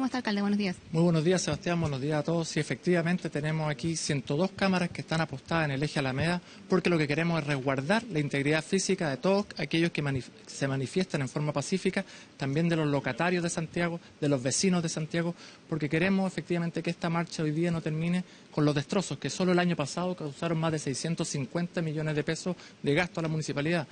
¿Cómo está, alcalde? Buenos días. Muy buenos días, Sebastián. Buenos días a todos. Sí, efectivamente tenemos aquí 102 cámaras que están apostadas en el eje Alameda porque lo que queremos es resguardar la integridad física de todos aquellos que se manifiestan en forma pacífica, también de los locatarios de Santiago, de los vecinos de Santiago, porque queremos efectivamente que esta marcha hoy día no termine con los destrozos que solo el año pasado causaron más de 650 millones de pesos de gasto a la municipalidad,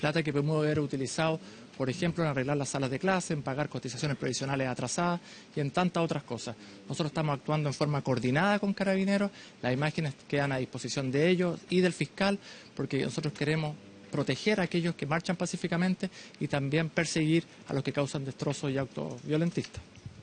plata que podemos haber utilizado por ejemplo, en arreglar las salas de clase, en pagar cotizaciones provisionales atrasadas y en tantas otras cosas. Nosotros estamos actuando en forma coordinada con carabineros, las imágenes quedan a disposición de ellos y del fiscal, porque nosotros queremos proteger a aquellos que marchan pacíficamente y también perseguir a los que causan destrozos y autos violentistas.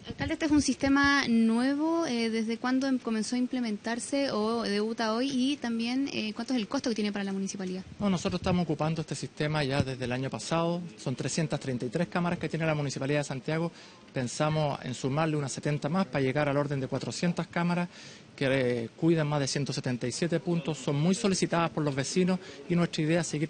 Alcalde, este es un sistema nuevo. Eh, ¿Desde cuándo em, comenzó a implementarse o debuta hoy? Y también, eh, ¿cuánto es el costo que tiene para la municipalidad? nosotros estamos ocupando este sistema ya desde el año pasado. Son 333 cámaras que tiene la municipalidad de Santiago. Pensamos en sumarle unas 70 más para llegar al orden de 400 cámaras que eh, cuidan más de 177 puntos, son muy solicitadas por los vecinos y nuestra idea es seguir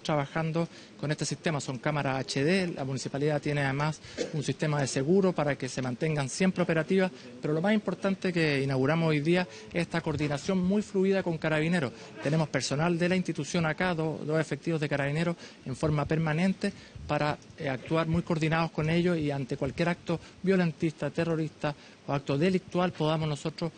trabajando con este sistema. Son cámaras HD, la municipalidad tiene además un sistema de seguro para que se mantengan siempre operativas, pero lo más importante que inauguramos hoy día es esta coordinación muy fluida con carabineros. Tenemos personal de la institución acá, dos, efectivos de carabineros en forma permanente para eh, actuar muy coordinados con ellos y ante cualquier acto violentista, terrorista o acto delictual podamos nosotros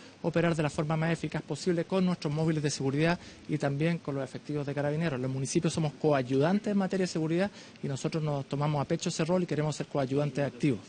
operar de la forma más eficaz posible con nuestros móviles de seguridad y también con los efectivos de carabineros. Los municipios somos coayudantes en materia de seguridad y nosotros nos tomamos a pecho ese rol y queremos ser coayudantes activos.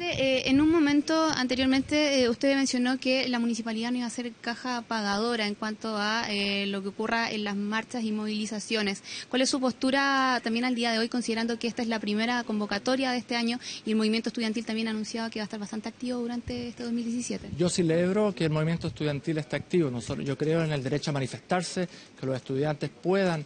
Eh, en un momento anteriormente eh, usted mencionó que la municipalidad no iba a ser caja pagadora en cuanto a eh, lo que ocurra en las marchas y movilizaciones. ¿Cuál es su postura también al día de hoy, considerando que esta es la primera convocatoria de este año y el movimiento estudiantil también ha anunciado que va a estar bastante activo durante este 2017? Yo celebro que el movimiento estudiantil esté activo. yo creo en el derecho a manifestarse, que los estudiantes puedan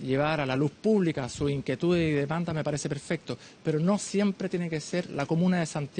llevar a la luz pública su inquietud y demanda me parece perfecto, pero no siempre tiene que ser la comuna de Santiago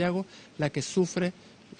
la que sufre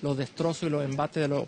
los destrozos y los embates de los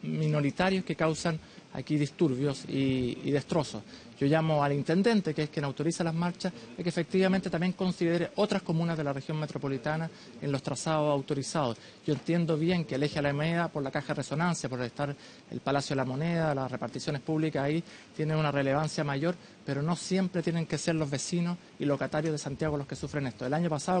minoritarios que causan aquí disturbios y, destrozos. Yo llamo al intendente, que es quien autoriza las marchas, de que efectivamente también considere otras comunas de la región metropolitana en los trazados autorizados. Yo entiendo bien que el eje Alameda, por la caja de resonancia, por estar el Palacio de la Moneda, las reparticiones públicas ahí, tienen una relevancia mayor, pero no siempre tienen que ser los vecinos y locatarios de Santiago los que sufren esto. El año pasado,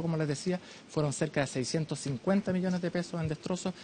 como les decía, fueron cerca de 650 millones de pesos en destrozos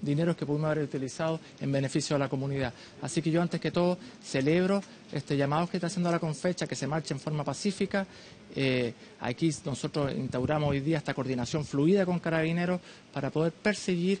dineros que pudimos haber utilizado en beneficio de la comunidad. Así que yo antes que todo celebro este llamado que está haciendo la Confecha, que se marche en forma pacífica. Eh, aquí nosotros instauramos hoy día esta coordinación fluida con carabineros para poder perseguir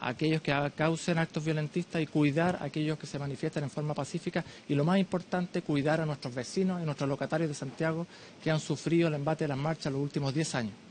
a aquellos que causen actos violentistas y cuidar a aquellos que se manifiestan en forma pacífica y lo más importante, cuidar a nuestros vecinos y nuestros locatarios de Santiago que han sufrido el embate de las marchas los últimos 10 años.